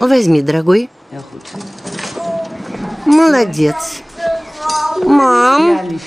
Возьми, дорогой. Молодец. Мам.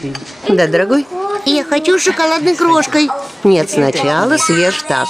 Да, дорогой. Я хочу с шоколадной крошкой. Нет, сначала съешь так.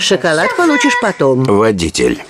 Шоколад получишь потом. Водитель.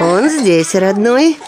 Он здесь, родной.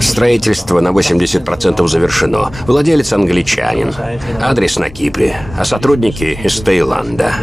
Строительство на 80% завершено. Владелец англичанин. Адрес на Кипре. А сотрудники из Таиланда.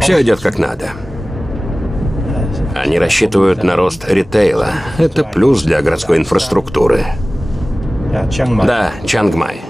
Все идет как надо. Они рассчитывают на рост ритейла. Это плюс для городской инфраструктуры. Да, Чангмай.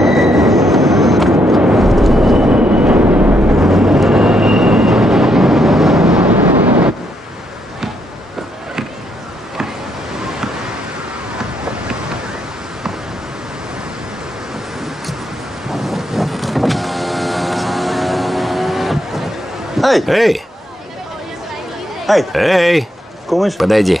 Эй, эй, eens. подойди.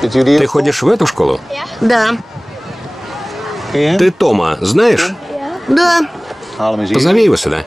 Ты ходишь в эту школу? Да? Ты Тома знаешь? да. Позови его сюда.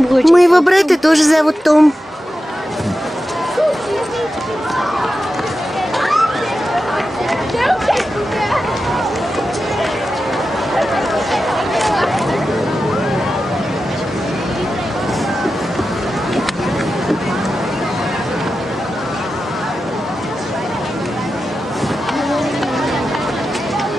Моего брата тоже зовут Том.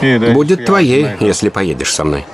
Deze Будет твоей, если поедешь со мной.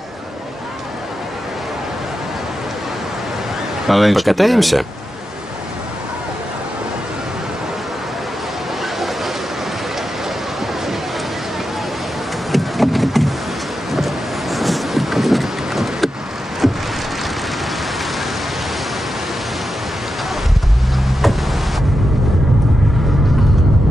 Покатаемся?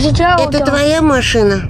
Это твоя машина?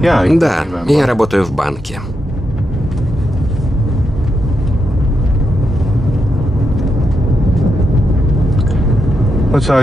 Да, я работаю в банке.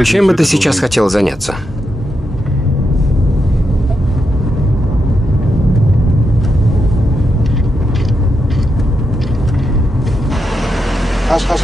Чем бы ты сейчас хотел заняться?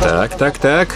Так, так, так.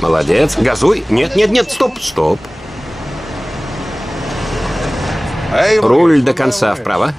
Молодец. Газуй. Нет, нет, нет, стоп, стоп. Руль до конца вправо.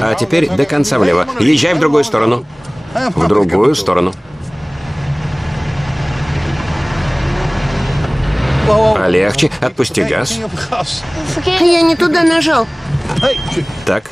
А теперь до конца влево. Езжай в другую сторону. В другую сторону. Полегче. Отпусти газ. Verkeerd. Я не туда нажал. Так.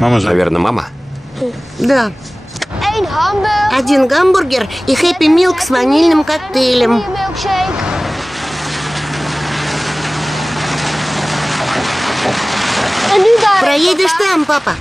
Mama zei. Наверное, мама. Да. Один гамбургер и хэппи милк с ванильным коктейлем. Проедешь там, папа.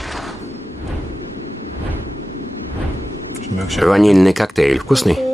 Ванильный коктейль. Вкусный?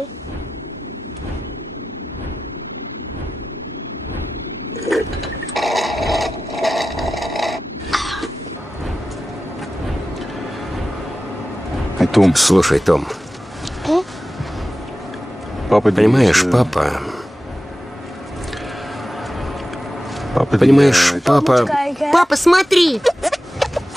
Hey Tom, Слушай, Том, Папа, Понимаешь, папа... папа, Понимаешь, папа... Папа, смотри.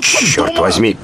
Черт возьми!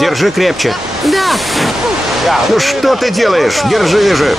Держи крепче. Да. Ну что ты делаешь? Держи же.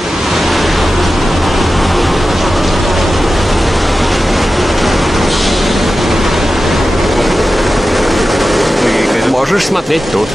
Можешь смотреть тут.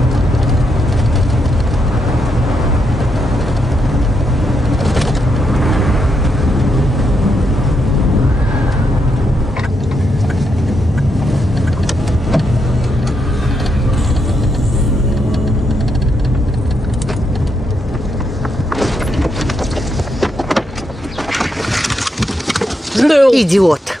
Идиот.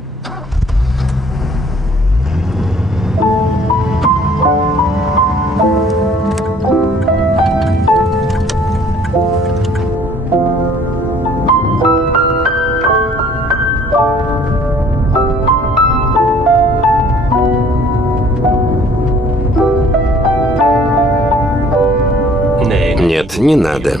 Нет, не надо.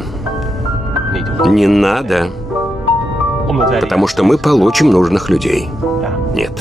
Не надо. Потому что мы получим нужных людей. Нет.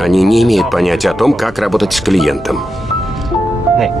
Они не имеют понятия о том, как работать с клиентом.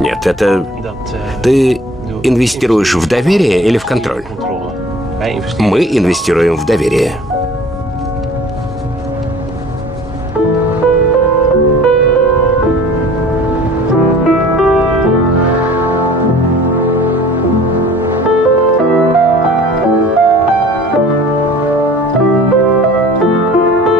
Нет, это... Ты инвестируешь в доверие или в контроль? Мы инвестируем в доверие.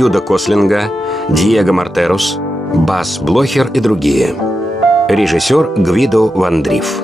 Юда Кослинга, Диего Мартерус, Бас Блохер и другие. Режиссер Гвидо Вандриф.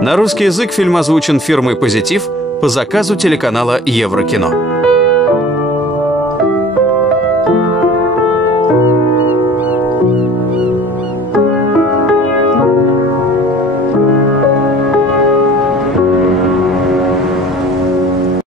На русский язык фильм озвучен фирмой «Позитив» по заказу телеканала Еврокино.